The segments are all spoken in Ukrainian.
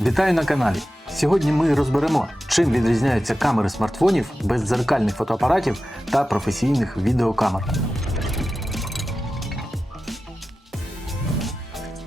Вітаю на каналі! Сьогодні ми розберемо, чим відрізняються камери смартфонів, бездзеркальних фотоапаратів та професійних відеокамер.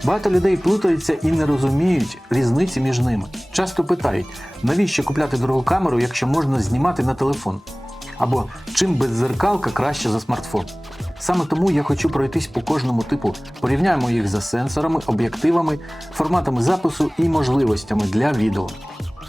Багато людей плутаються і не розуміють різниці між ними. Часто питають, навіщо купляти дорогу камеру, якщо можна знімати на телефон? Або чим беззеркалка краще за смартфон. Саме тому я хочу пройтись по кожному типу, порівняємо їх за сенсорами, об'єктивами, форматами запису і можливостями для відео.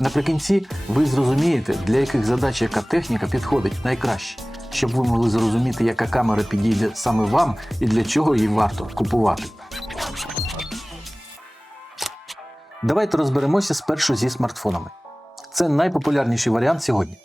Наприкінці ви зрозумієте, для яких задач яка техніка підходить найкраще, щоб ви могли зрозуміти, яка камера підійде саме вам і для чого її варто купувати. Давайте розберемося спершу зі смартфонами. Це найпопулярніший варіант сьогодні.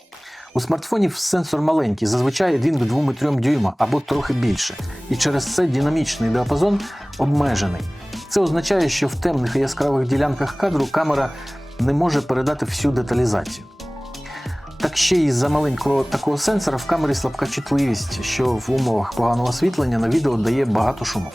У смартфонів сенсор маленький, зазвичай 1 до 2-3 дюйма або трохи більше, і через це динамічний діапазон обмежений. Це означає, що в темних і яскравих ділянках кадру камера не може передати всю деталізацію. Так ще й за маленького такого сенсора в камері слабка чутливість, що в умовах поганого освітлення на відео дає багато шуму.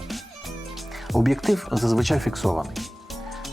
Об'єктив зазвичай фіксований.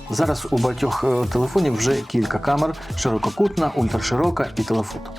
Зараз у багатьох е, телефонів вже кілька камер: ширококутна, ультраширока і телефото.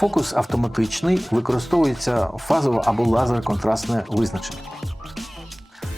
Фокус автоматичний, використовується фазове або лазер-контрастне визначення.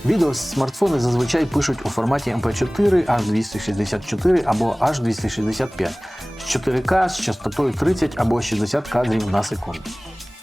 Відео з смартфони зазвичай пишуть у форматі MP4, H264 або H265 з 4К з частотою 30 або 60 кадрів на секунду.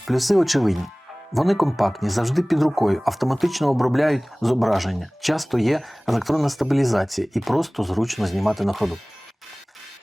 Плюси очевидні. Вони компактні, завжди під рукою, автоматично обробляють зображення. Часто є електронна стабілізація і просто зручно знімати на ходу.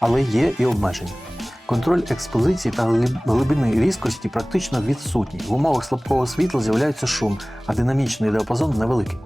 Але є і обмеження. Контроль експозиції та глибини різкості практично відсутній. В умовах слабкого світла з'являється шум, а динамічний діапазон невеликий.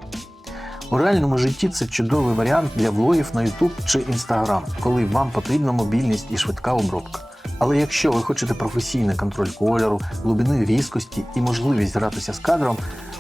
У реальному житті це чудовий варіант для влогів на YouTube чи Instagram, коли вам потрібна мобільність і швидка обробка. Але якщо ви хочете професійний контроль кольору, глибини різкості і можливість гратися з кадром,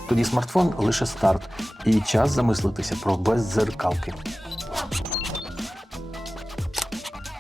тоді смартфон лише старт і час замислитися про беззеркалки.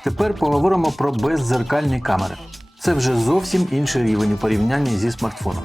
Тепер поговоримо про беззеркальні камери. Це вже зовсім інший рівень у порівнянні зі смартфоном.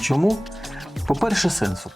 Чому? По-перше, сенсор.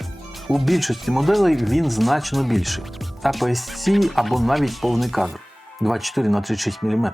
У більшості моделей він значно більший. APS-C або навіть повний кадр 24 на 36 мм.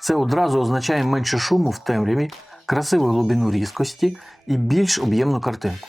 Це одразу означає менше шуму в темряві, красиву глибину різкості і більш об'ємну картинку.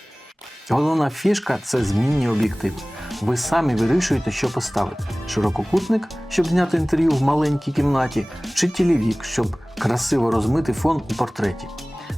Головна фішка це змінні об'єктиви. Ви самі вирішуєте, що поставити: ширококутник, щоб зняти інтерв'ю в маленькій кімнаті, чи тілівік, щоб красиво розмити фон у портреті.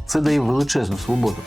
Це дає величезну свободу.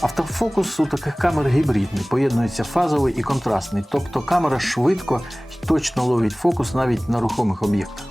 Автофокус у таких камер гібридний, поєднується фазовий і контрастний, тобто камера швидко й точно ловить фокус навіть на рухомих об'єктах.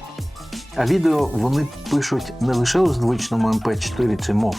А відео вони пишуть не лише у звичному MP4 чи MOV,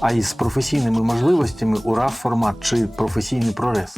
а й з професійними можливостями у RAW формат чи професійний прорез.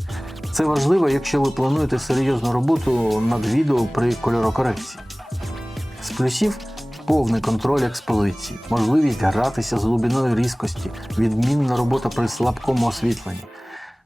Це важливо, якщо ви плануєте серйозну роботу над відео при кольорокорекції. З плюсів повний контроль експозиції, можливість гратися з глибиною різкості, відмінна робота при слабкому освітленні,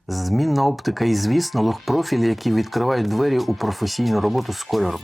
змінна оптика і, звісно, лог-профілі, які відкривають двері у професійну роботу з кольором.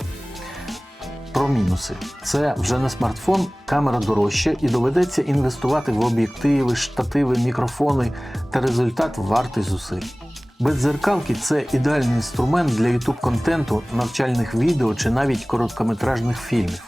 Про мінуси. Це вже не смартфон, камера дорожча і доведеться інвестувати в об'єктиви, штативи, мікрофони, та результат вартий зусиль. Беззеркалки це ідеальний інструмент для YouTube контенту, навчальних відео чи навіть короткометражних фільмів.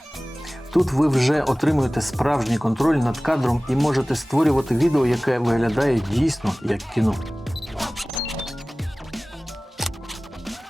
Тут ви вже отримуєте справжній контроль над кадром і можете створювати відео, яке виглядає дійсно як кіно.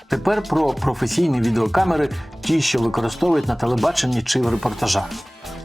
Тепер про професійні відеокамери, ті, що використовують на телебаченні чи в репортажах.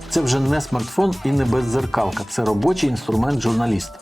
Це вже не смартфон і не беззеркалка, це робочий інструмент журналіста.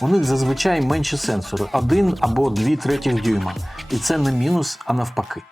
У них зазвичай менші сенсори 1 або 2 третіх дюйма, і це не мінус, а навпаки.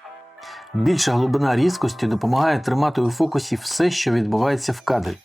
Більша глибина різкості допомагає тримати у фокусі все, що відбувається в кадрі.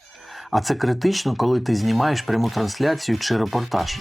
А це критично, коли ти знімаєш пряму трансляцію чи репортаж.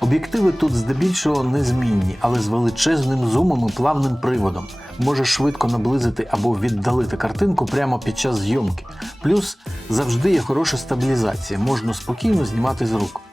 Об'єктиви тут здебільшого незмінні, але з величезним зумом і плавним приводом. Можеш швидко наблизити або віддалити картинку прямо під час зйомки. Плюс завжди є хороша стабілізація, можна спокійно знімати з рук.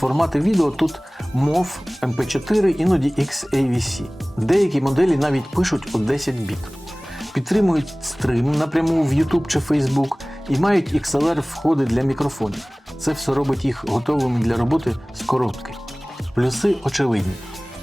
Формати відео тут MOV, MP4, іноді XAVC. Деякі моделі навіть пишуть у 10 біт. Підтримують стрим напряму в YouTube чи Facebook і мають XLR входи для мікрофонів. Це все робить їх готовими для роботи з коробки. Плюси очевидні: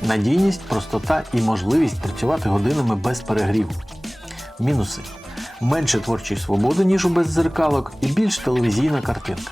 надійність, простота і можливість працювати годинами без перегріву. Мінуси. менше творчої свободи, ніж у беззеркалок, і більш телевізійна картинка.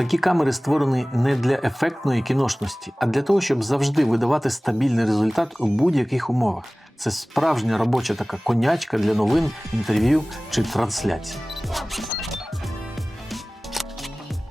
Такі камери створені не для ефектної кіношності, а для того, щоб завжди видавати стабільний результат у будь-яких умовах. Це справжня робоча така конячка для новин, інтерв'ю чи трансляцій.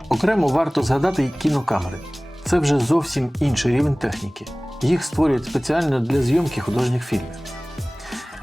Окремо варто згадати й кінокамери. Це вже зовсім інший рівень техніки. Їх створюють спеціально для зйомки художніх фільмів.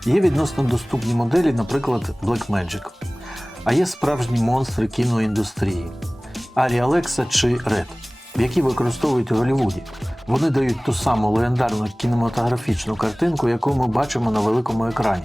Є відносно доступні моделі, наприклад, Blackmagic. А є справжні монстри кіноіндустрії Arri Alexa чи Red, які використовують у Голлівуді. Вони дають ту саму легендарну кінематографічну картинку, яку ми бачимо на великому екрані.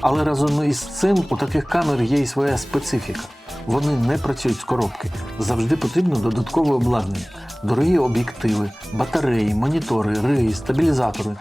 Але разом із цим у таких камер є і своя специфіка. Вони не працюють з коробки. Завжди потрібно додаткове обладнання, дорогі об'єктиви, батареї, монітори, риги, стабілізатори.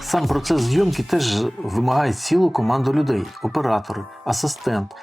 Сам процес зйомки теж вимагає цілу команду людей: оператори, асистент,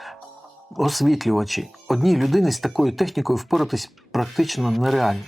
освітлювачі. Одній людині з такою технікою впоратись практично нереально.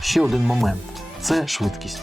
Ще один момент це швидкість.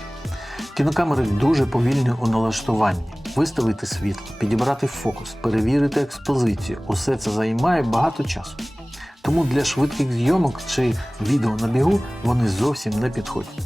Кінокамери дуже повільні у налаштуванні. Виставити світло, підібрати фокус, перевірити експозицію усе це займає багато часу. Тому для швидких зйомок чи відео на бігу вони зовсім не підходять.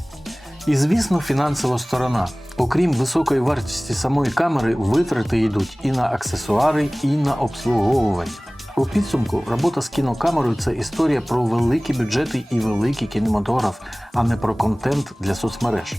І звісно, фінансова сторона. Окрім високої вартості самої камери, витрати йдуть і на аксесуари, і на обслуговування. У підсумку робота з кінокамерою це історія про великі бюджети і великий кінематограф, а не про контент для соцмереж.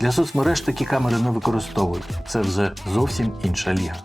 Для соцмереж такі камери не використовують. Це вже зовсім інша ліга.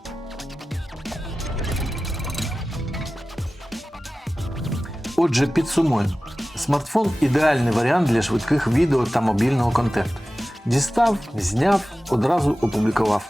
Отже, підсумуємо. Смартфон ідеальний варіант для швидких відео та мобільного контенту. Дістав, зняв, одразу опублікував.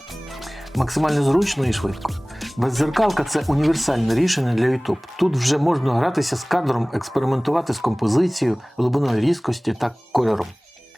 Максимально зручно і швидко. Беззеркалка це універсальне рішення для YouTube. Тут вже можна гратися з кадром, експериментувати з композицією, глибиною різкості та кольором.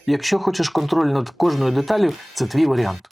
Якщо хочеш контроль над кожною деталю, це твій варіант.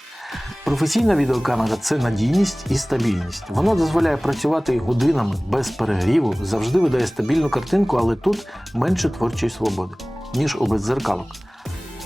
Професійна відеокамера це надійність і стабільність. Воно дозволяє працювати годинами без перегріву, завжди видає стабільну картинку, але тут менше творчої свободи, ніж у беззеркалок.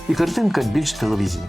І картинка більш телевізійна.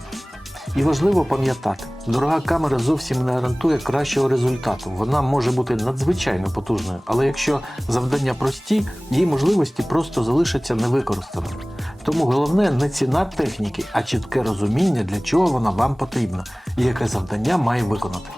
І важливо пам'ятати, дорога камера зовсім не гарантує кращого результату. Вона може бути надзвичайно потужною, але якщо завдання прості, її можливості просто залишаться невикористаними. Тому головне не ціна техніки, а чітке розуміння, для чого вона вам потрібна і яке завдання має виконати.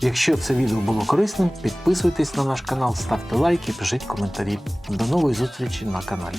Якщо це відео було корисним, підписуйтесь на наш канал, ставте лайки, пишіть коментарі. До нової зустрічі на каналі.